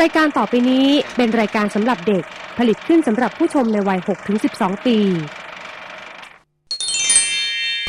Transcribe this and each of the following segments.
รายการต่อไปนี้เป็นรายการสำหรับเด็กผลิตขึ้นสำหรับผู้ชมในวัย 6-12 ปี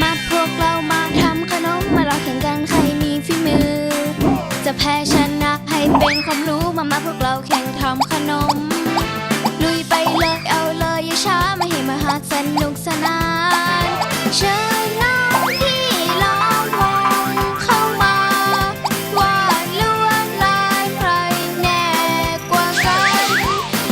มาพวกเรามาทำขนมมาเราแข่งกันใครมีฝีมือ จะแพ้ชนะให้เป็นความรู้มามาพวกเราแข่งทำขนม ลุยไปเลยเอาเลยอย่าช้ามาให้มาหาสนุกสนานเชิญ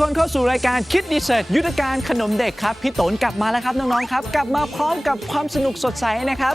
กคนเข้าสู่รายการคิดดีเซ r ยุทธการขนมเด็กครับ พี่โตนกลับมาแล้วครับน้องๆครับ กลับมาพร้อมกับความสนุกสดใสนะครับ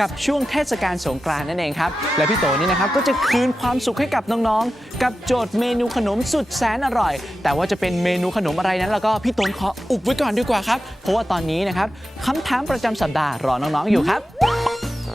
กับช่วงเทศกาลสงกรานต์นั่นเองครับ และพี่โตนี่นะครับก็จะคืนความสุขให้กับน้องๆ กับโจทย์เมนูขนมสุดแสนอร่อย แต่ว่าจะเป็นเมนูขนมอะไรนั้นแล้วก็พี่โตนขออุบไว้ก่อนดีกว่าครับ เพราะว่าตอนนี้นะครับคำถามประจำสัปดาห์รอน้องๆอยู่ครับ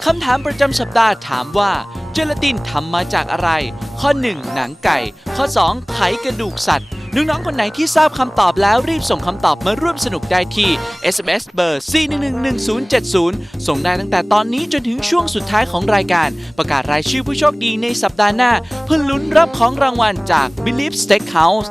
คำถามประจำสัปดาห์ถามว่า เจลาตินทำมาจากอะไร ข้อ 1 หนังไก่ ข้อ 2 ไขกระดูกสัตว์ น้องๆคนไหนที่ทราบคำตอบแล้วรีบส่งคำตอบมาร่วมสนุกได้ที่ SMS เบอร์ 4111070 ส่งได้ตั้งแต่ตอนนี้จนถึงช่วงสุดท้ายของรายการ ประกาศรายชื่อผู้โชคดีในสัปดาห์หน้า เพื่อลุ้นรับของรางวัลจาก Believe Steakhouse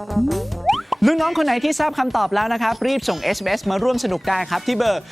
น้องๆคนไหนที่ทราบคำตอบแล้วนะครับ รีบส่ง SMS มาร่วมสนุกได้ครับ ที่เบอร์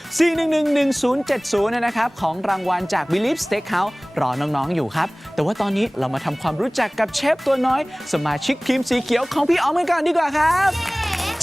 4111070 นะครับ ของรางวัลจาก Believe Steakhouse รอน้องๆ อยู่ครับ แต่ว่าตอนนี้เรามาทำความรู้จักกับเชฟตัวน้อย สมาชิกทีมสีเขียวของพี่อ๋อมกันก่อนดีกว่าครับ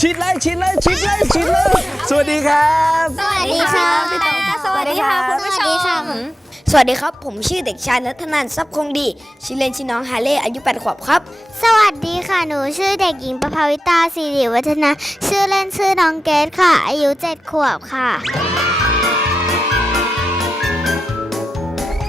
ชิดเลยชิดเลยชิดเลยชิดเลยสวัสดีครับ สวัสดีค่ะพี่ต๋อสวัสดีค่ะคุณผู้ชม สวัสดีค รับ ผมชื่อเด็กชายนัทนันท์ทรัพย์คงดี ชื่อเล่นชื่อน้องฮาเล่อายุ8ขวบครับ สวัสดีค่ะ หนูชื่อเด็กหญิงประภาวิตาสิริวัฒนะชื่อเล่นชื่อน้องเกดค่ะ อายุ7ขวบค่ะ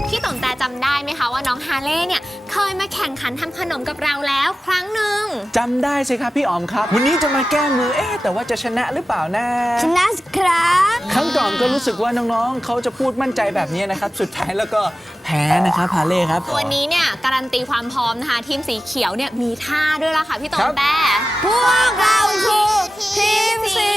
พี่ต๋องแต่จำได้ไหมคะ ว่าน้องฮาเล่เนี่ยเคยมาแข่งขันทำขนมกับเราแล้วครั้งหนึ่งจำได้สิครับพี่อ๋อมครับ วันนี้จะมาแก้มือเอ๊ะแต่ว่าจะชนะหรือเปล่านะชนะครับครั้งก่อนก็รู้สึกว่าน้องๆเขาจะพูดมั่นใจแบบนี้นะครับ สุดท้ายแล้วก็แพ้นะครับฮาเล่ครับ วันนี้เนี่ยการันตีความพร้อมนะคะทีมสีเขียวเนี่ยมีท่าด้วยล่ะค่ะพี่ต๋อครังบแต่พวกเราคือทีมสี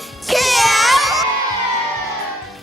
เขียว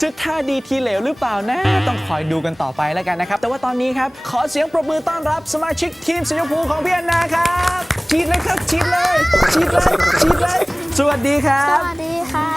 จะท่าดีทีเหลวหรือเปล่านะ ต้องคอยดูกันต่อไปแล้วกันนะครับ แต่ว่าตอนนี้ครับ ขอเสียงปรบมือต้อนรับสมาชิกทีมสีชมพูของพี่แอนนาครับชีดเลยครับชีดเลยชีดเลยชีดเลยสวัสดีครัสบ วัสดีค่ะ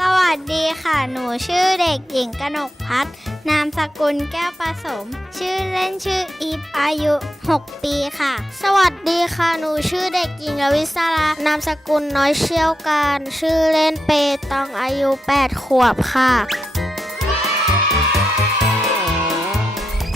สวัสดีค่ะ หนูชื่อเด็กหญิงกนกพัฒน์นามสกุลแก้วผสม ชื่อเล่นชื่ออีฟอายุ 6 ปีค่ะ สวัสดีค่ะ หนูชื่อเด็กหญิงลวิศรานามสกุลน้อยเชี่ยวการ ชื่อเล่นเปตองอายุ 8 ขวบค่ะ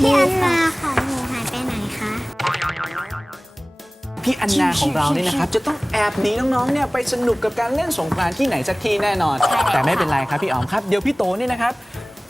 พี่อันนาค่ะหนูหายไปไหนคะ พี่อันนาของเรานี่นะครับ จะต้องแอบหนีน้องๆเนี่ยไปสนุกกับการเล่นสงกรานต์ที่ไหนสักที่แน่นอน แต่ไม่เป็นไรครับพี่อ๋อมครับ เดี๋ยวพี่โตนี่นะครับ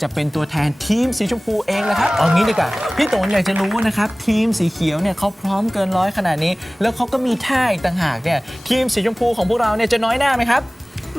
จะเป็นตัวแทนทีมสีชมพูเองนะครับเอางี้ดีกว่าพี่โตอยากจะรู้นะครับทีมสีเขียวเนี่ยเขาพร้อมเกินร้อยขนาดนี้ แล้วเขาก็มีท่าอีกต่างหากเนี่ยทีมสีชมพูของพวกเราเนี่ยจะน้อยหน้าไหมครับ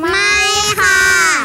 ไม่ค่ะ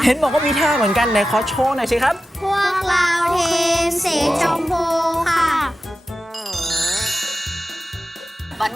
เห็นบอกว่ามีท่าเหมือนกันไหนขอโชว์หน่อยสิครับ พวกเราที มสีชมพู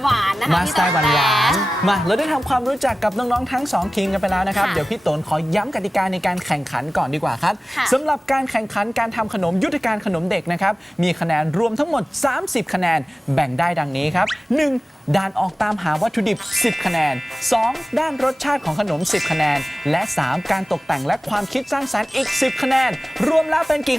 หวานๆนะคะมาสพี่ไตต๋องล์หวานแต่ๆมาเราได้ทำความรู้จักกับน้องๆทั้ง2ทีมกันไปแล้วนะครับค่ะเดี๋ยวพี่โตนขอย้ำกติกาในการแข่งขันก่อนดีกว่าครับค่ะสำหรับการแข่งขันการทำขนมยุทธการขนมเด็กนะครับมีคะแนนรวมทั้งหมด 30 คะแนนแบ่งได้ดังนี้ครับ 1. ด้านออกตามหาวัตถุดิบ 10 คะแนน 2. ด้านรสชาติของขนม 10 คะแนน และ 3. การตกแต่งและความคิดสร้างสรรค์อีก 10 คะแนน รวมแล้วเป็นกี่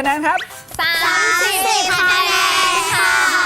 คะแนนครับ สามสิบคะแนนค่ะ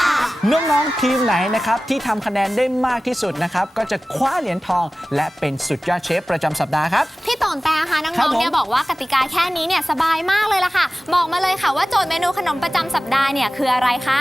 น้องๆทีมไหนนะครับที่ทำคะแนนได้มากที่สุดนะครับก็จะคว้าเหรียญทอง และเป็นสุดยอดเชฟประจำสัปดาห์ครับ พี่ต๋องแต่คะน้ครัอบงผมๆเนี่ยบอกว่ากติกาแค่นี้เนี่ยสบายมากเลยล่ะค่ะ บอกมาเลยค่ะว่าโจทย์เมนูขนมประจำสัปดาห์เนี่ยคืออะไรคะ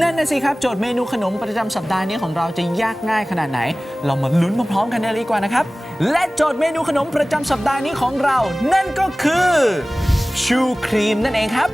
นั่นนะสิครับโจทย์เมนูขนมประจำสัปดาห์นี้ของเราจะยากง่ายขนาดไหน เรามาลุ้นพร้อมๆกันเลยดีกว่านะครับ และโจทย์เมนูขนมประจำสัปดาห์นี้ของเรา นั่นก็คือชูครีมนั่นเองครับ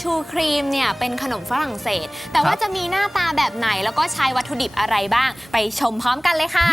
ชูครีมเนี่ยเป็นขนมฝรั่งเศส แต่คว่ารับจะมีหน้าตาแบบไหนแล้วก็ใช้วัตถุดิบอะไรบ้าง ไปชมพร้อมกันเลยค่ะ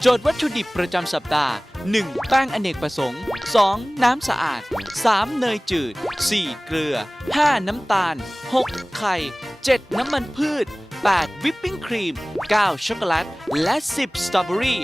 โจทย์วัตถุดิบประจำสัปดาห์ 1. แป้งอเนกประสงค์ 2. น้ำสะอาด 3. เนยจืด 4. เกลือ 5. น้ำตาล 6. ไข่ 7. น้ำมันพืช 8. วิปปิ้งครีม 9. ช็อกโกแลต และ 10. สตรอเบอรี่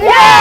ตอนนี้นะ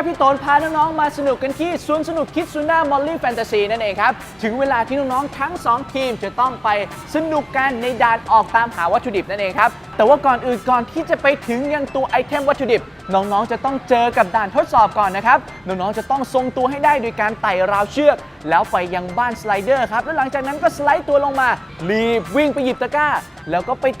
ครับพี่โตนพาน้องๆมาสนุกกันที่สวนสนุกคิดซูน่ามอลลี่แฟนตาซีนั่นเองครับ ถึงเวลาที่น้องๆทั้ง 2 ทีมจะต้องไปสนุกกันในด่านออกตามหาวัตถุดิบนั่นเองครับ แต่ว่าก่อนอื่นก่อนที่จะไปถึงยังตัวไอเทมวัตถุดิบ น้องๆจะต้องเจอกับด่านทดสอบก่อนนะครับ น้องๆจะต้องทรงตัวให้ได้โดยการไต่ราวเชือก แล้วไปยังบ้านสไลเดอร์ครับแล้วหลังจากนั้นก็สไลด์ตัวลงมารีบวิ่งไปหยิบตะกร้า แล้วก็ไปต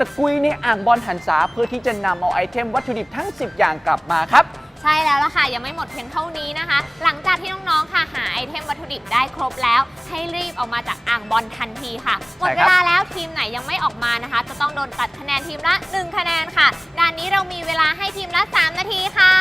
ะกุยในอ่างบอลหันษาเพื่อที่จะนำเอาไอเทมวัตถุดิบทั้ง 10 อย่างกลับมาครับ ใช่แล้วล่ะค่ะ ยังไม่หมดเพียงเท่านี้นะคะ หลังจากที่น้องๆค่ะหาไอเทมวัตถุดิบได้ครบแล้ว ให้รีบออกมาจากอ่างบอลทันทีค่ะหมดใช่เวครับลาแล้วทีมไหนยังไม่ออกมานะคะ จะต้องโดนตัดคะแนนทีมละ 1 คะแนนค่ะด่านนี้เรามีเวลาให้ทีมละ 3 นาทีค่ะ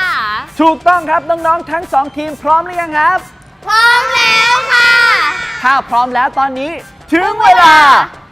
ถูกต้องครับน้องๆทั้ง 2 ทีมพร้อมหรือยังครับ พร้อมแล้วค่ะ ถ้าพร้อมแล้วตอนนี้ถึงเวลา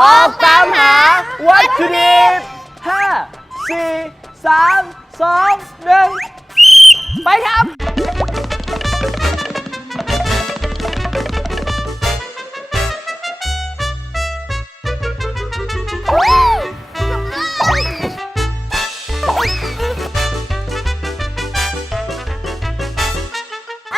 ออกตามหาวัตถุดิบ5 4 3 2 1 ไปครับ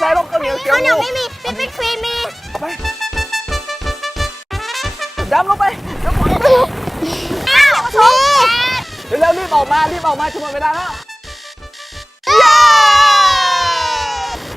ใส่ลงข้าวเหนียวเกี๊ยวข้าวเหนียวงูไม่มีวิปปิ้งครีมมีไปดำลงไปดำลงไปอ้าวมีเร็วๆรีบออกมารีบออกมาจะหมดเวลาแล้ว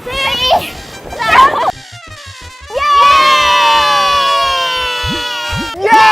สี่สามเย้ เย้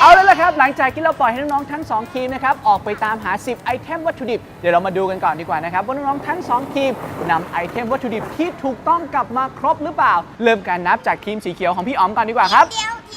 เอาแล้วละครับ หลังจากที่เราปล่อยให้น้องๆทั้ง 2 ทีมนะครับออกไปตามหา 10 ไอเทมวัตถุดิบ เดี๋ยวเรามาดูกันก่อนดีกว่านะครับว่าน้องๆทั้ง 2 ทีมนำไอเทมวัตถุดิบที่ถูกต้องกลับมาครบหรือเปล่า เริ่มการนับจากทีมสีเขียวของพี่อ๋อมก่อนดีกว่าครับ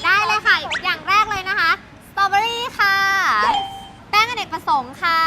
ได้เลยค่ะ อย่างแรกเลยนะคะ สตรอเบอรี่ค่ะ แป้งอเนกประสงค์ค่ะ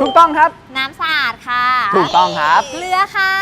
ถูกต้องครับ น้ำสะอาดค่ะ ถูกต้องครับ เกลือค่ะ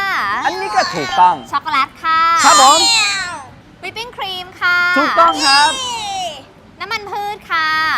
อันนี้ก็ถูกต้อง ช็อกโกแลตค่ะครับผม วิปปิ้งครีมค่ะ ถูกต้องครับน้ำมันพืชค่ะ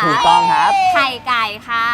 ถูกต้องครับ ไข่ไก่ค่ะ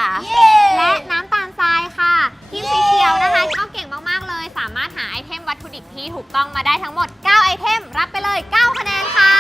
และน้ำตาลทรายค่ะทีมสีเขียวนะคะก็เก่งมาก ๆ เลย สามารถหาไอเทมวัตถุดิบที่ถูกต้องมาได้ทั้งหมด 9 ไอเทม รับไปเลย 9 คะแนนค่ะ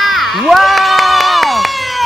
ว้าว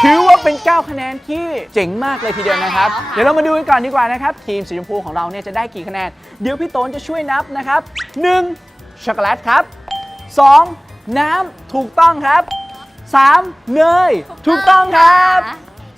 ถือว่าเป็น 9 คะแนนที่เจ๋งมากเลยทีเดียวนะครับ ใช่แล้วค่ะ เดี๋ยวเรามาดูกันก่อนดีกว่านะครับ ทีมสีชมพูของเราเนี่ยจะได้กี่คะแนน เดี๋ยวพี่โตนจะช่วยนับนะครับ 1. ช็อกโกแลตครับ 2. น้ำถูกต้องครับ 3. เนยถูกต้องครับ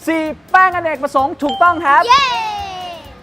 4. แป้งอเนกประสงค์ถูกต้องครับ เย้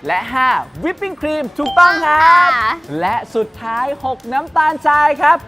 และ 5. วิปปิ้งครีมถูกต้องครับ ค่ะ และสุดท้าย 6 น้ำตาลทรายครับ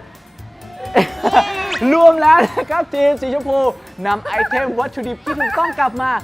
รวมแล้วนะครับทีมสีชมพูนำไอเทมวัตถุดิบที่ถูกต้องกลับมาค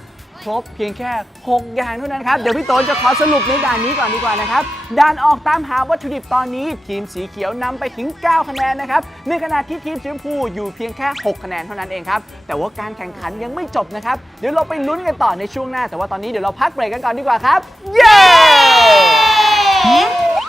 รบเพียงแค่ 6 อย่างเท่านั้นครับ เดี๋ยวพี่โตนจะขอสรุปในด่านนี้ก่อนดีกว่านะครับ ด่านออกตามหาวัตถุดิบตอนนี้ ทีมสีเขียวนำไปถึง 9 คะแนนนะครับ ในขณะที่ทีมสีชมพูอยู่เพียงแค่ 6 คะแนนเท่านั้นเองครับ แต่ว่าการแข่งขันยังไม่จบนะครับ เดี๋ยวเราไปลุ้นกันต่อในช่วงหน้า แต่ว่าตอนนี้เดี๋ยวเราพักเบรกกันก่อนดีกว่าครับ เย้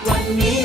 วันนี้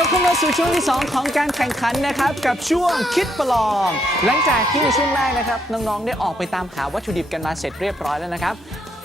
ลับเข้ามาสู่ช่วงที่ 2 ของการแข่งขันนะครับ กับช่วงคิดประลอง หลังจากที่ในช่วงแรกนะครับ น้องๆ ได้ออกไปตามหาวัตถุดิบกันมาเสร็จเรียบร้อยแล้วนะครับ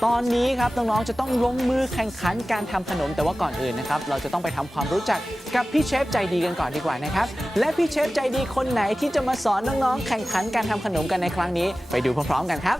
ตอนนี้ครับน้องๆ จะต้องลงมือแข่งขันการทำขนมแต่ว่าก่อนอื่นนะครับ เราจะต้องไปทำความรู้จักกับพี่เชฟใจดีกันก่อนดีกว่านะครับ และพี่เชฟใจดีคนไหนที่จะมาสอนน้องๆ แข่งขันการทำขนมกันในครั้งนี้ ไปดูพร้อมๆ กันครับ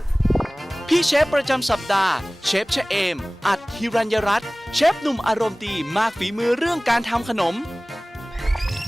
พี่เชฟประจำสัปดาห์ เชฟชะเอม อัดฮิรัญยรัตน์เชฟหนุ่มอารมณ์ดีมากฝีมือเรื่องการทำขนม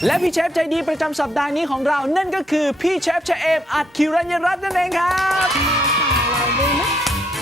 และพี่เชฟใจดีประจำสัปดาห์นี้ของเรานั่นก็คือพี่เชฟชะเอมอัดคิรัญยรัตน์นั่นเองครับ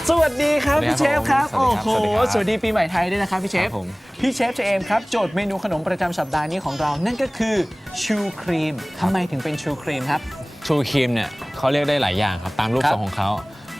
สวัสดีครับพี่เชฟครับสวัโอ้สดีครับโหสวัสดีครับสวัสดีปีใหม่ไทยด้วยนะครับพี่เชฟครับผม พี่เชฟชะเอมครับโจทย์เมนูขนมประจำสัปดาห์นี้ของเรา นั่นก็คือชูครีมทำไมถึงเป็นชูครีมครับ ชูครีมเนี่ยเขาเรียกได้หลายอย่างครับ ตามรูปครับ ทรงของเขา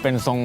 เป็นทรง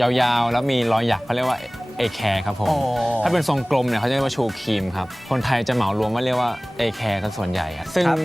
ยาวๆ แล้วมีรอยหยักเขาเรียกว่า เอแคร์ครับผมโอ้ถ้าเป็นทรงกลมเนี่ยเขาจะเรียกว่าชูครีมครับ คนไทยจะเหมารวมว่าเรียกว่าเอแคร์กันส่วนใหญ่ครับซึ่งครับ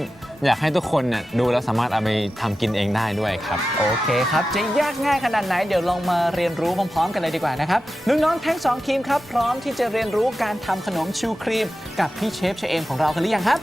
อยากให้ทุกคนเนี่ยดูแล้วสามารถเอาไปทำกินเองได้ด้วยครับ โอเคครับจะยากง่ายขนาดไหน เดี๋ยวลองมาเรียนรู้พร้อมๆกันเลยดีกว่านะครับน้องๆทั้งสองทีมครับ พร้อมที่จะเรียนรู้การทำขนมชูครีม กับพี่เชฟชะเอมของเรากันหรือยังครับ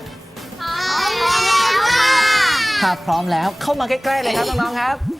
พร้อมแล้วค่ะถ้าพร้อมแล้วเข้ามาใกล้ๆเลยครับน้องๆครับ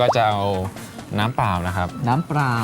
ก็จะเอาน้ำเปล่านะครับ น้ำเปล่า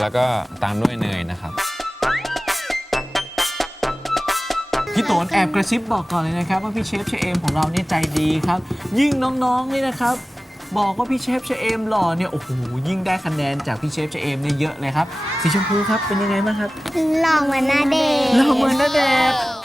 แล้วก็ตามด้วยเนยนะครับ พี่โตนแอบกระซิบบอกก่อนเลยนะครับ ว่าพี่เชฟเชเอมของเราเนี่ยใจดีครับ ยิ่งน้องๆนี่นะครับ บอกว่าพี่เชฟเชเอมหล่อเนี่ยโอ้โหยิ่งได้คะแนนจากพี่เชฟเชเอมเนี่ยเยอะเลยครับสีชมพูครับเป็นยังไงบ้างครับ หล่อเหมือนนาเดชน์หล่อเหมือนนาเดชน์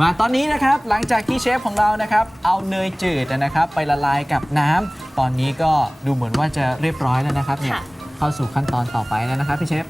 มาตอนนี้นะครับหลังจากที่เชฟของเรานะครับเอาเนยจืดนะครับไปละลายกับน้ำตอนนี้ก็ดูเหมือนว่าจะเรียบร้อยแล้วนะครับเนี่ยเข้าสู่ขั้นตอนต่อไปแล้วนะครับพี่เชฟ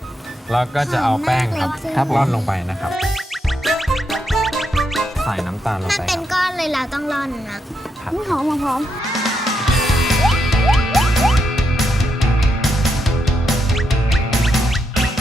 เราก็จะเอาแป้งครับครับผม ร่อนลงไปนะครับ ใส่น้ำตาลลงมันไปคเป็รันบก้อนเลยเราต้องร่อนนะครับหอมหอม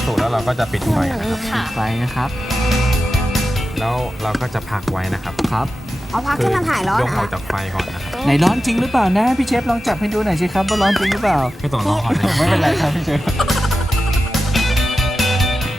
สุกแล้วเราก็จะปิดไฟนะครับ ค่ะ ไปนะครับ แล้วเราก็จะพักไว้นะครับครับเอาพักขึ้นมาถ่ายร้อนยกนะอคะอกจากไฟก่อนนะครับไหนร้อนจริงหรือเปล่านะพี่เชฟลองจับให้ดูหน่อยสิครับว่าร้อนจริงหรือเปล่าพี่ตัวร้อนก่อนนะไม่เป็นไรครับพี่เชฟ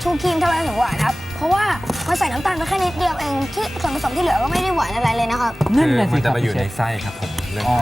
ชูครีมทำไมถึงหวานครับ เพราะว่ามันใส่น้ำตาลไปแค่นิดเดียวเองที่ส่วนผสมที่เหลือก็ไม่ได้หวานอะไรเลยนะครับ นั่นคือแหละสิมันคจะรับไปอยู่ในพี่เชฟไส้ครับผมเรื่องอ๋อ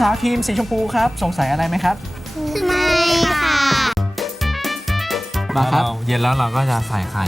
สาวๆทีมสีชมพูครับ สงสัยอะไรไหมครับไม่ค่ะมาครับแล้วเย็นแล้วเราก็จะใส่ไข่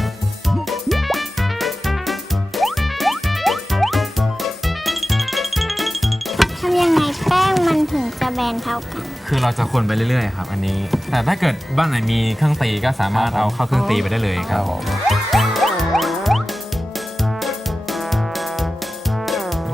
มันถึงจะแบนเท่ากัน คือเราจะคนไปเรื่อยๆครับ อันนี้ แต่ถ้าเกิดบ้านไหนมีเครื่องตีก็สามารถเอาเข้าเครื่องตีไปได้เลยครับผม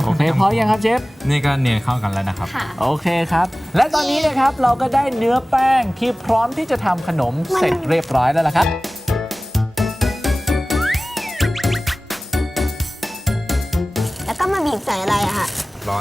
โอเคพร้อมยังครับเชฟ นี่ก็เนียนเข้ากันแล้วนะครับ ค่ะ โอเคครับ และตอนนี้นะครับเราก็ได้เนื้อแป้งที่พร้อมที่จะทำขนมเสร็จเรียบร้อยแล้วล่ะครับ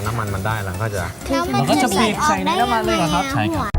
น้ำมันมันได้แล้วก็จะมันก็จะบีบใส่ในน้ำมันเลยเหรอครับ ใช่ครับ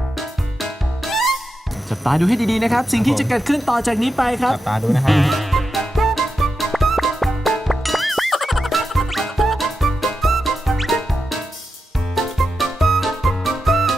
จับตาดูให้ดีๆนะครับ สิ่งที่จะเกิดขึ้นต่อจากนี้ไปครับ จับตาดูนะครับ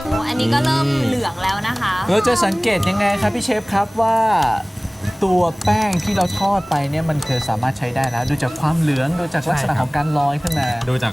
โอ้อันนี้ก็เริ่มเหลืองแล้วนะคะ เราจะสังเกตยังไงครับพี่เชฟครับว่า ตัวแป้งที่เราทอดไปเนี่ยมันคือสามารถใช้ได้แล้ว ดูจากความเหลืองดูจากลักษณะใช่ครับของการลอยขึ้นมา ดูจาก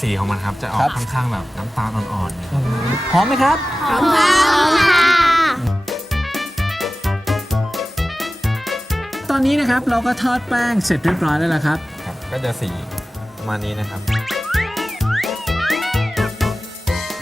สีของมันครับจะออครักบ ค่อนข้างแบบน้ำตาลอ่อนๆพร้อมไหมครับพร้อมค่ะตอนนี้นะครับเราก็ทอดแป้งเสร็จเรียบร้อยแล้วล่ะครับครับก็จะสีประมาณนี้นะครับ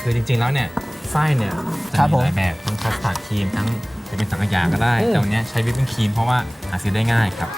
คือจริงๆแล้วเนี่ยไส้เนี่ยจะครับมีผม หลายแบบทั้งคัสตาร์ดครีมทั้ง จะเป็นสังขยาก็ได้อืมแต่วันเนี้ยใช้วิปปิ้งครีมเพราะว่าหาซื้อได้ง่ายครับ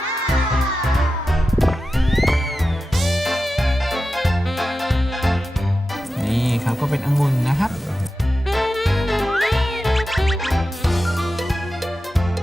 นี่ครับก็เป็นองุ่นนะครับ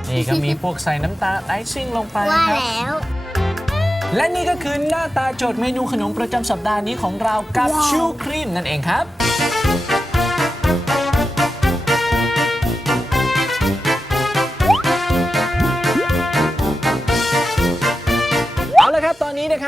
นี่ก็มีพวกใส่น้ำตาลไอซิ่งลงไปว่าครับ แล้ว และนี่ก็คือหน้าตาโจทย์เมนูขนมประจำสัปดาห์นี้ของเรากับชูครีมนั่นเองครับ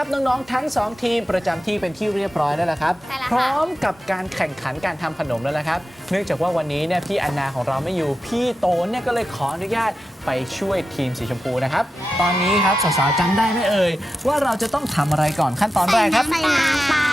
รับตอนนี้นะครับน้องๆทั้ง 2 ทีมประจำที่เป็นที่เรียบร้อยแล้วละครับ ใช่แล้วค่ะ พร้อมกับการแข่งขันการทำขนมแล้วละครับ เนื่องจากว่าวันนี้เนี่ยพี่แอนนาของเราไม่อยู่ พี่โตนเนี่ยก็เลยขออนุญาตไปช่วยทีมสีชมพูนะครับ ตอนนี้ครับสาวๆจำได้ไหมเอ่ยว่าเราจะต้องทำอะไรก่อนขั้นตอนแรกครับใส่น้ำปลา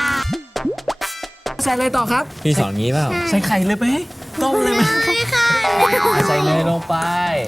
ใส่อะไรต่อครับ พี่สอนงี้เปล่า ใส่ไข่เลยไหมต้มเลยไหมค่ะ ใส่เลยลงไป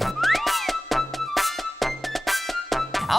เอา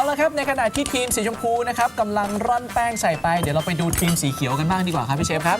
ละครับในขณะที่ทีมสีชมพูนะครับกำลังร่อนแป้งใส่ไป เดี๋ยวเราไปดูทีมสีเขียวกันบ้างดีกว่าครับพี่เชฟครับ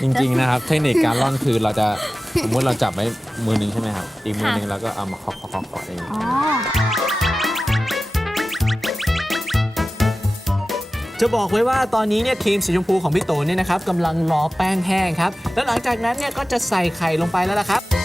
จริงๆนะครับ เทคนิคการร่อนคือเราจะสมมติเราจับไว้มือหนึ่งใช่ไหมครับอีกมือหนึ่งเราก็เอามาเคาะเคาะเคาะเคาะเองจะบอกไว้ว่าตอนนี้เนี่ยทีมสีชมพูของพี่โตเนี่ยนะครับกำลังรอแป้งแห้งครับ แล้วหลังจากนั้นเนี่ยก็จะใส่ไข่ลงไปแล้วล่ะครับ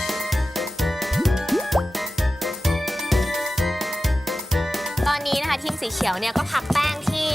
เขียวเนี่ยก็พักแป้งที่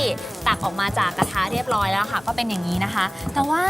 ตักออกมาจากกระทะเรียบร้อยแล้วค่ะ ก็เป็นอย่างนี้นะคะ แต่ว่า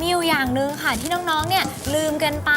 มีอยู่อย่างหนึ่งค่ะที่น้องๆ เนี่ยลืมกันไป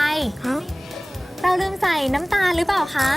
เราลืมใส่น้ำตาลหรือเปล่าคะ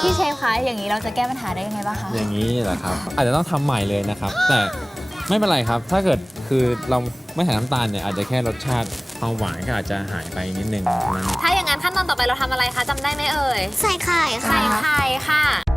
พี่เชฟคะอย่างนี้เราจะแก้ปัญหาได้ยังไงบ้างคะ อย่างนี้เหรอครับ อาจจะต้องทำใหม่เลยนะครับ แต่ไม่เป็นไรครับ ถ้าเกิดคือเราไม่ใส่น้ำตาลเนี่ยอาจจะแค่รสชาติความหวานก็อาจจะหายไปนิดนึงนั้นถ้าอย่างนั้นขั้นตอนต่อไปเราทำอะไรคะจำได้ไหมเอ่ย ใส่ไข่ค่ะ ใส่ไข่ค่ะ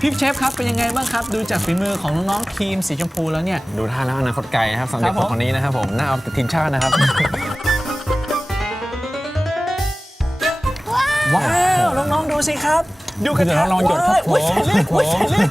พี่เชฟครับเป็นยังไงบ้างครับ ดูจากฝีมือของน้องๆทีมสีชมพูแล้วเนี่ย ดูท่าแล้วอนาคตไกลนะครับสำหรับครับผม คนนี้นะครับผมน่าเอาติดทีมชาตินะครับ ว้าวน้องๆดูสิครับดูกระเดี๋ยวทะเราลองหยดครับผมโอ้ยใส่เลยโอ้ยใส่เลย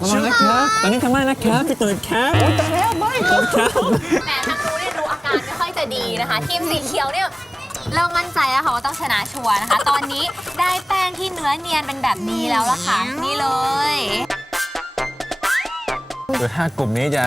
ระวังนะครับตอนนี้ทำไมนะครับพี่ตื่นครับโอ้ยตายแล้วไม่ครับแหมทั้งคู่เนี่ยดูอาการไม่ค่อยจะดีนะคะ ทีมสีเขียวเนี่ย เริ่มมั่นใจแล้วค่ะว่าต้องชนะชัวร์นะคะ ตอนนี้ได้แป้งที่เนื้อเนียนเป็นแบบนี้แล้วล่ะค่ะนี่เลยดูถ้ากลุ่มนี้จะ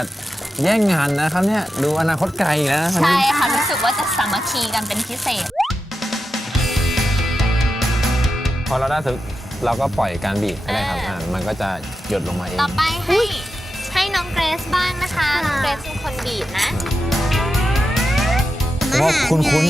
แย่งงานนะครับเนี่ยดูอนาคตไกลอีกแล้วนะคนใช่นี้ค่ะ รู้สึกว่าจะสามัคคีกันเป็นพิเศษ พอเราได้ถึงเราก็ปล่อยการบีบก็ได้ครับอ่า อ่ามันก็จะหยดลงมาเอง ต่อไปให้ ให้น้องเกรซบ้างนะคะ น้องเกรซเป็นคนบีบนะ ผมว่าคุณคุณ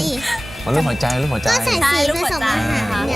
มันรูปหัวใจรูปหัวใจ ก็ใส่ใช่สีลูกผหัวสมใจอาหารนะคะไง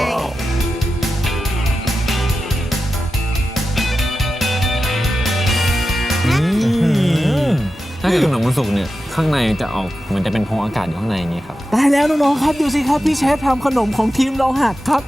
ถ้าเกิดขนมมันสุกเนี่ยข้างในจะออกเหมือนจะเป็นโพรงอากาศอยู่ข้างในอย่างนี้ครับตายแล้วน้องๆครับดูสิครับพี่เชฟทำขนมของทีมเราหักครับ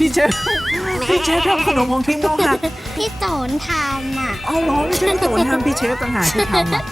พี่เชฟพี่เชฟทำขนมของทีมเราหักพี่โตนทำอะเอาเหร้องไม่ใช่โตนทำพี่เชฟต่างหากที่ทำอะ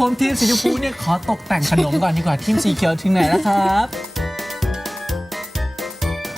ผมทีมสีชมพูเนี่ยขอตกแต่งขนมก่อนดีกว่าทีมสีเขียวถึงไหนแล้วครับ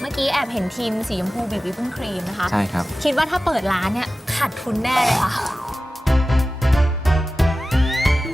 เมื่อกี้แอบเห็นทีมสีชมพูบีบวิปปิ้งครีมนะคะ ใช่ครับ คิดว่าถ้าเปิดร้านเนี่ยขาดทุนแน่เลยค่ะ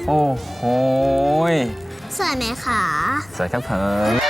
โอ้โหยสวยไหมคะ สวยครับเพิง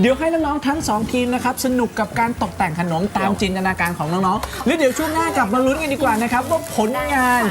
เดี๋ยวให้น้องๆทั้ง2ทีมนะครับสนุกกับการตกแต่งขนมตามจินตนาการของน้องๆแล้วเดี๋ยวช่วงหน้ากลับมาลุ้นกันดีกว่านะครับว่าผลงาน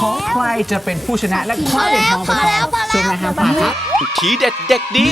ของใครจะเป็นผู้ชนะและคว้าเหรียญทองไปครองช่วงหน้าห้ามพลาดครับทีเด็ดเด็กดี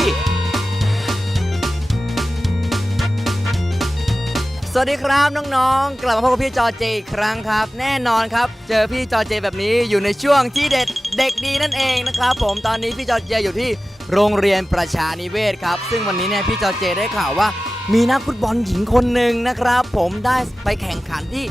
สวัสดีครับน้องๆ กลับมาพบกับพี่จอเจอีกครั้งครับ แน่นอนครับ เจอพี่จอเจแบบนี้อยู่ในช่วงที่เด็ดเด็กดีนั่นเองนะครับผมตอนนี้พี่จอเจอยู่ที่ โรงเรียนประชานิเวศครับ ซึ่งวันนี้เนี่ยพี่จอเจได้ข่าวว่า มีนักฟุตบอลหญิงคนหนึ่งนะครับ ผมได้ไปแข่งขันที่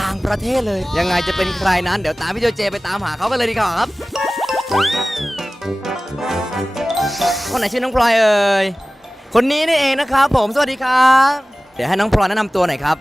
ต่างประเทศเลย ยังไงจะเป็นใครนั้นเดี๋ยวตามพี่จอเจไปตามหาเขากันเลยดีกว่าครับคนไหนชื่อน้องพลอยเอ่ยคนนี้นี่เองนะครับ ผมสวัสดีครับ เดี๋ยวให้น้องพลอยแนะนำตัวหน่อยครับ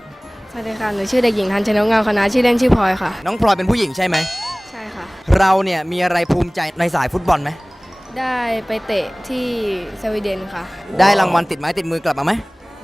สวัสดีค่ะ หนูชื่อเด็กหญิงทันชนกเงาคณะชื่อเล่นชื่อพลอยค่ะ น้องพลอยเป็นผู้หญิงใช่ไหม ใช่ค่ะ เราเนี่ยมีอะไรภูมิใจในสายฟุตบอลไหม ได้ไปเตะที่สวีเดนค่ะ ได้รางวัลติดไม้ติดมือกลับมาไหม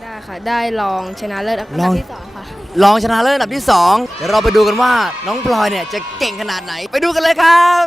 ได้ค่ะ ได้รองชนะเลิศอันรดัอบง ที่สองค่ะ รองชนะเลิศอันดับที่ 2 เดี๋ยวเราไปดูกันว่าน้องพลอยเนี่ยจะเก่งขนาดไหน ไปดูกันเลยครับ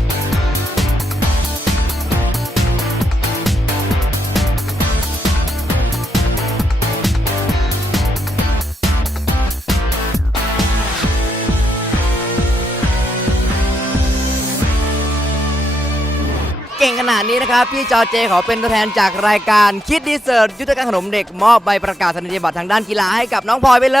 ขนาดนี้นะครับ พี่จอเจขอเป็นตัวแทนจากรายการคิดดีเซิร์ยุทธการขนมเด็กมอบใบประกาศนียบัตรทางด้านกีฬาให้กับน้องพลอยไปเล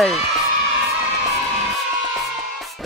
ย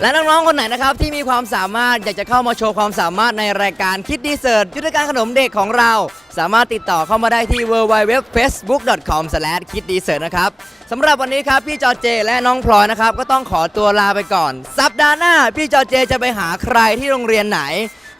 และน้องๆคนไหนนะครับที่มีความสามารถอยากจะเข้ามาโชว์ความสามารถในรายการคิดดีเซิร์ยุทธการขนมเด็กของเรา สามารถติดต่อเข้ามาได้ที่ w w w f a c e b o o k c o m k i d d e s e r t นะครับสำหรับวันนี้ครับพี่จอเจและน้องพลอยนะครับก็ต้องขอตัวลาไปก่อน สัปดาห์หน้าพี่จอเจจะไปหาใครที่โรงเรียนไหน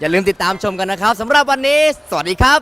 อย่าลืมติดตามชมกันนะครับสำหรับวันนี้ สวัสดีครับ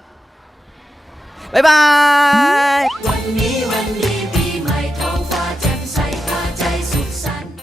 บ๊ายบาย วันนี้วันดีปีใหม่ท้องฟ้าแจ่มใสพาใจสุขสันต์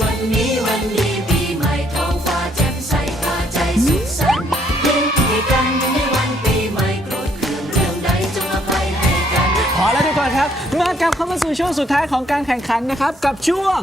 วันนี้วันดีปีใหม่ท้องฟ้าแจ่มใสพาใจสุขสันต์เล่นให้กันในวันปีใหม่โกรธเคืองเรื่องใดจงอภัยให้กัน พอแล้วดีกว่าครับ มากลับเข้ามาสู่ช่วงสุดท้ายของการแข่งขันนะครับ กับช่วง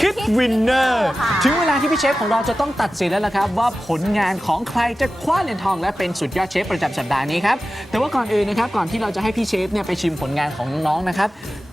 คิดวินเนอร์ ถึงเวลาที่พี่เชฟของเราจะต้องตัดสินแล้วละครับ ว่าผลงานของใครจะคว้าเหรียญทองและเป็นสุดยอดเชฟประจำสัปดาห์นี้ครับ แต่ว่าก่อนอื่นนะครับ ก่อนที่เราจะให้พี่เชฟเนี่ยไปชิมผลงานของน้องๆนะครับ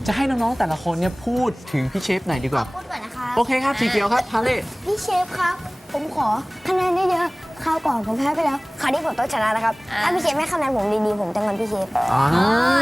จะให้น้องๆแต่ละคนเนี่ยพูดถึงพี่เชฟหน่อยดีกว่า พูดก่อนนะคะโอเคครับสีเขียวครับพาเล่พี่เชฟครับ ผมขอคะแนนเยอะๆข้าวก่อนผมแพ้ไปแล้วคราวนี้ผมต้องชนะนะครับอ่าถ้าพี่เชฟไม่คะแนนผมดีๆผมจะงอนพี่เชฟอ๋อ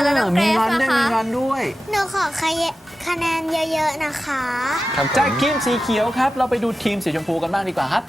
แล้วน้องเกรมีซงอนด้วยล่ะคะมีงอนด้วยหนูขอคะ แนนเยอะๆนะคะจากทีมสีเขียวครับ เราไปดูทีมสีชมพูกันบ้างดีกว่าครับ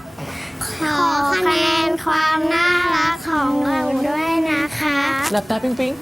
ขอคะแนนความน่ารักของเราด้วยนะคะ หลับตาปิ๊งปิ๊ง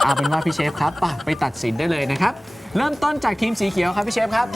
เอาเป็นว่าพี่เชฟครับไปไปตัดสินได้เลยนะครับ เริ่มต้นจากทีมสีเขียวครับพี่เชฟครับ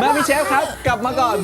มาพี่เชฟครับ กลับมาก่อน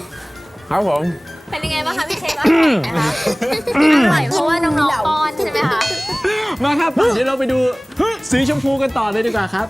ครับผม เป็นยังไงบ้างคะพี่เชฟอร่อยไหมคะอร่อยเพราะว่าน้องๆป้อนใช่ไหมคะ มาครับ เดี๋ยวเราไปดูสีชมพูกันต่อเลยดีกว่าครับ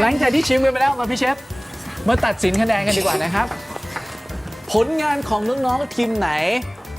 หลังจากที่ชิมกันไปแล้วมาพี่เชฟ มาตัดสินคะแนนกันดีกว่านะครับ ผลงานของน้องๆทีมไหน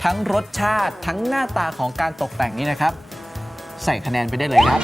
ทั้งรสชาติทั้งหน้าตาของการตกแต่งนี้นะครับ ใส่คะแนนไปได้เลยครับ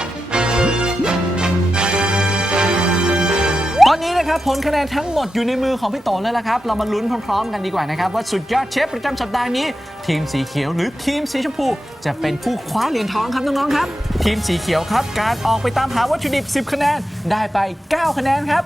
ตอนนี้นะครับผลคะแนนทั้งหมดอยู่ในมือของพี่โตแล้วละครับ เรามาลุ้นพร้อมๆกันดีกว่านะครับ ว่าสุดยอดเชฟประจำสัปดาห์นี้ ทีมสีเขียวหรือทีมสีชมพู จะเป็นผู้คว้าเหรียญทองครับน้องๆครับ ทีมสีเขียวครับ การออกไปตามหาวัตถุดิบ 10 คะแนนได้ไป 9 คะแนนครับ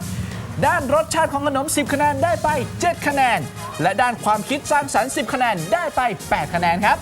ด้านรสชาติของขนม 10 คะแนนได้ไป 7 คะแนน และด้านความคิดสร้างสรรค์ 10 คะแนนได้ไป 8 คะแนนครับ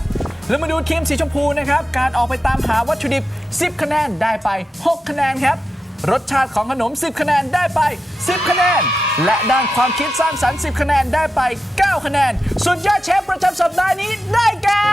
แล้วมาดูทีมสีชมพูนะครับการออกไปตามหาวัตถุดิบ 10 คะแนนได้ไป 6 คะแนนครับ รสชาติของขนม 10 คะแนนได้ไป 10 คะแนน และด้านความคิดสร้างสรรค์ 10 คะแนนได้ไป 9 คะแนน สุดยอดเชฟประจำสัปดาห์นี้ได้แก่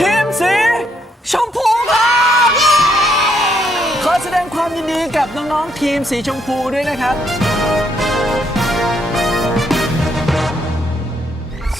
ทีมสีชมพูครับ ขอแสดงความยินดีกับน้อง ๆ ทีมสีชมพูด้วยนะครับ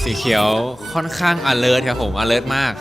สีเขียวค่อนข้าง alert ครับผม alert มาก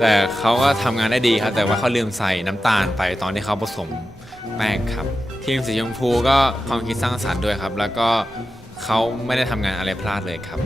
แต่เขาก็ทำงานได้ดีครับ แต่ว่าเขาลืมใส่น้ำตาลไปตอนที่เขาผสมแป้งครับ ทีมสีชมพูก็ความคิดสร้างสรรค์ด้วยครับ แล้วก็เขาไม่ได้ทำงานอะไรพลาดเลยครับ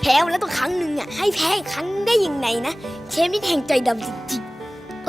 แพ้มาแล้วตัวครั้งหนึ่งอะให้แพ้อีกครั้งได้ยังไงนะ เชฟนี่แทงใจดำจริง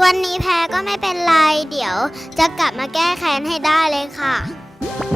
วันนี้แพ้ก็ไม่เป็นไร เดี๋ยวจะกลับมาแก้แค้นให้ได้เลยค่ะ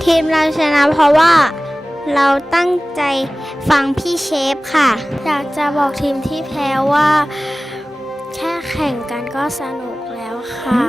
ทีมเราชนะเพราะว่า เราตั้งใจฟังพี่เชฟค่ะ อยากจะบอกทีมที่แพ้ว่า แค่แข่งกันก็สนุกแล้วค่ะ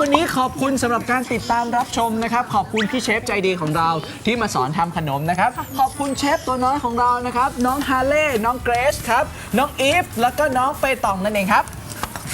วันนี้ขอบคุณสำหรับการติดตามรับชมนะครับ ขอบคุณพี่เชฟใจดีของเราที่มาสอนทำขนมนะครับ ขอบคุณเชฟตัวน้อยของเรานะครับ น้องฮาเล่ น้องเกรซครับ น้องอีฟ แล้วก็น้องเปตองนั่นเองครับ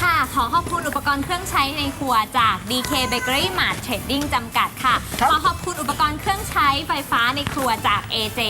ค่ะ ขอขอบคุณอุปกรณ์เครื่องใช้ในครัวจาก DK Bakery Mart Trading จำกัดค่ะ ครับ ขอขอบคุณอุปกรณ์เครื่องใช้ไฟฟ้าในครัวจาก AJ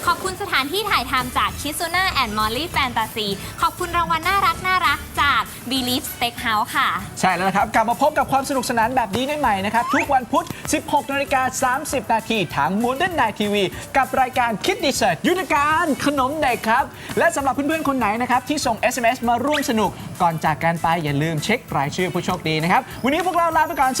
ขอบคุณสถานที่ถ่ายทำจาก Kizuna and Molly Fantasy ขอบคุณรางวัลน่ารักน่ารักจาก Believe Steakhouse ค่ะ ใช่แล้วนะครับ กลับมาพบกับความสนุกสนานแบบนี้ได้ใหม่นะครับ ทุกวันพุธ 16นาฬิกา30 นาทีทาง Modern Night TV กับรายการคิดดีเซิร์ตยุทธการขนมเด็กครับ และสำหรับเพื่อนๆ คนไหนนะครับ ที่ส่ง SMS มาร่วมสนุกก่อนจากกันไปอย่าลืมเช็ครายชื่อผู้โชคดีนะครับ วันนี้พวกเราลาไปก่อน ส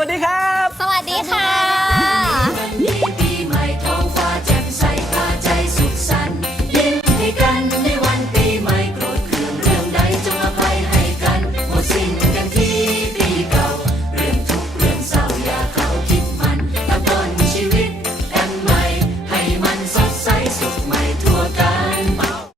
วัสดีครับ สวัสดีค่ะวันนี้ปี